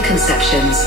Preconceptions.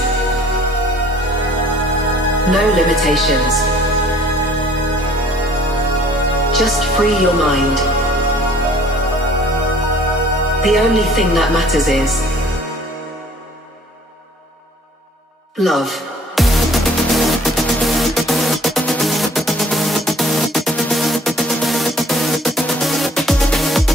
No limitations. Just free your mind. The only thing that matters is love.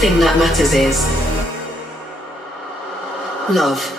Thing that matters is. Love.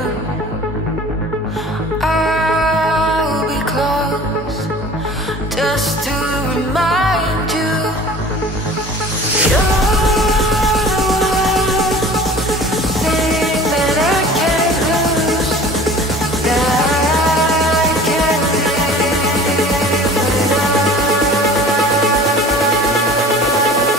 nada.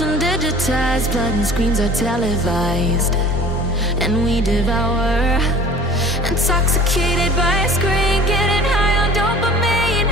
Revolution digitized, blood and screens are televised. And we devour. Intoxicated by a screen, getting high on dopamine.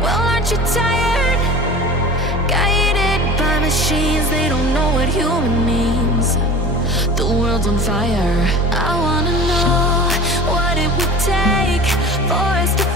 Well, aren't you tired? Guided by machines, they don't know what human means. The world's on fire. I wanna know what it would take for us to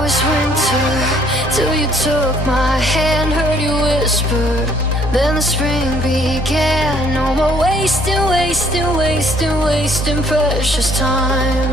was winter till you took my hand, heard you whisper. Then the spring began. No more wasting, wasting, wasting, wasting precious time.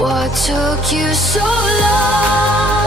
What took you so long?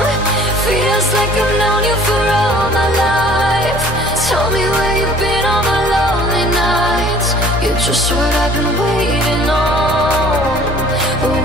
Feels like I've known you for all my life. Tell me where you've been all my lonely nights. You're just what I've been waiting on.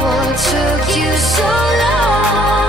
What took you so long?